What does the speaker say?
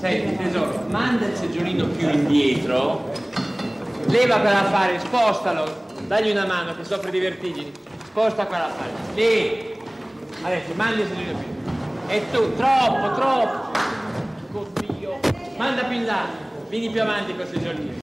Senti tesoro, manda il seggiolino più indietro, leva quell'affare, spostalo, dagli una mano che soffre di vertigini, sposta quell'affare. Lì, adesso manda il seggiolino più indietro. E tu, troppo, troppo. Oddio, manda più in là, vieni più avanti col seggiolino.